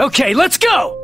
Okay, let's go!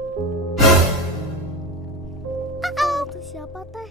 Siapa, Teh?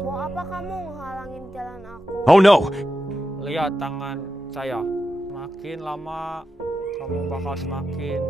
Mau apa kamu menghalangin jalan aku? Oh no! Lihat tangan saya. Makin lama kamu bakal semakin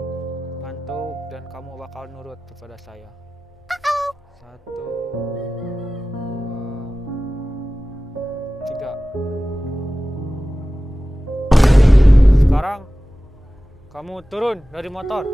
ngantuk dan kamu bakal nurut kepada saya. Satu, dua, tiga. Sekarang kamu turun dari motor.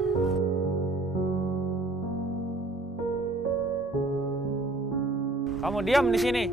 Kamu diam di sini.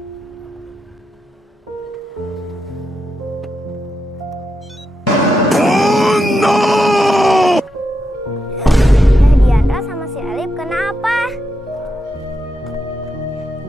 Teh Diandra sama si Elip kenapa?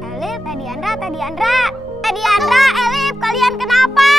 Elip, Teh Diandra, Teh Diandra. Teh Diandra, Elip, kalian kenapa?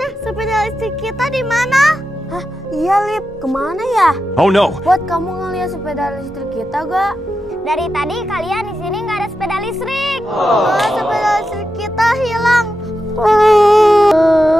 Teh, sepeda listrik kita di mana? Hah, iya Lip, ke mana ya? Oh no! Buat kamu ngeliat sepeda listrik kita gak? Dari tadi kalian di sini nggak ada sepeda listrik. Oh. sepeda listrik kita hilang.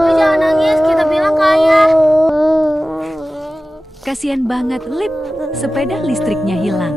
Lu jangan nangis, kita bilang ke ayah. Kasian banget Lip, sepeda listriknya hilang.